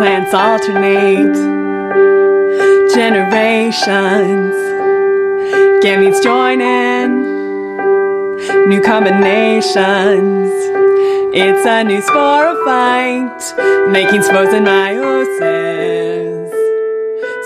Plants alternate generations. Gametes join in new combinations. It's a new sporophyte making spores in meiosis.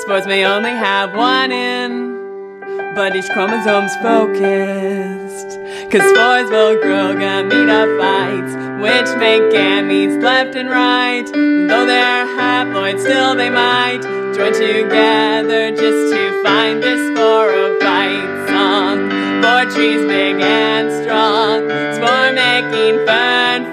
Spores may only have 1n, but each chromosome's focused. Cause boys will grow gametophytes, which make gametes left and right. Though they're haploid, still they might join together just to find this sporophyte song. Um, for trees big and strong, spore making fern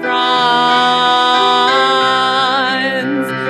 fronds.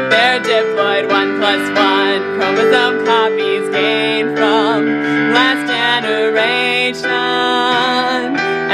They're diploid, one plus one chromosome copies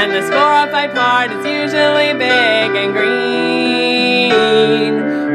And the sporophyte part is usually big and green,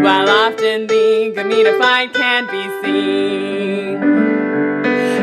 while often the gametophyte can't be seen.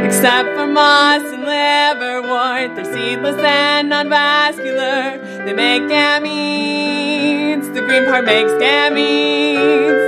Except for moss and liverwort, they're seedless and non-vascular. They make gametes, the green part makes gametes.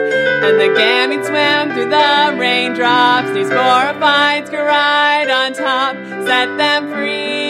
And the gametes swim through the raindrops. These sporophytes go right on top, set them free.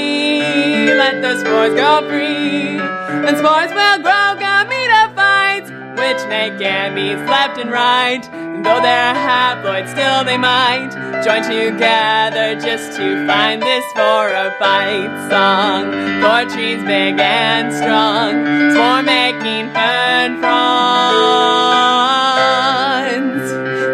Let those spores go free, and spores will grow gametophytes, which make gametes left and right. And though they're haploid, still they might join together just to find this sporophyte song. For trees big and strong, spore making fern fronds.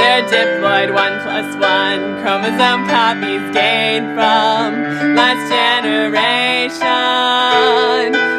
They're diploid, one plus one chromosome copies gained from last generation.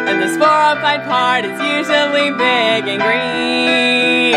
And the sporophyte part is usually big and green,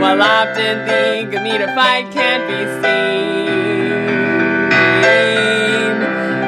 while often the gametophyte can't be seen.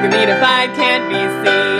Gametophyte can't be seen.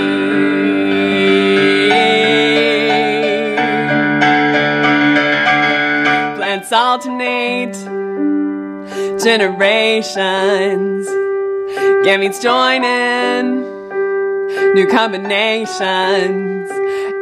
Plants alternate generations. Gametes join in new combinations.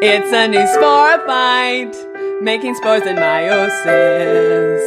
It's a new sporophyte, making spores in meiosis.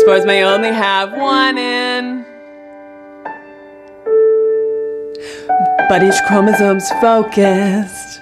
Spores may only have 1n, but each chromosome's focused.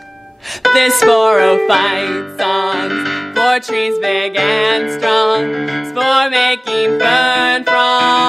This sporophyte songs for trees big and strong, spore making fern fronds.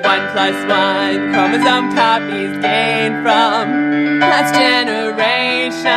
One plus one chromosome copies gained from last generation.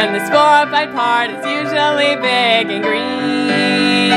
And the sporophyte part is usually big and green,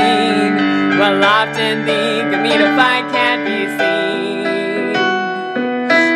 while often the gametophyte can't be seen.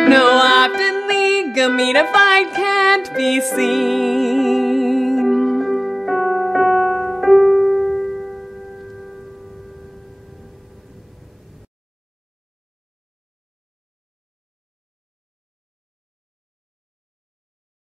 No, often the gametophyte can't be seen.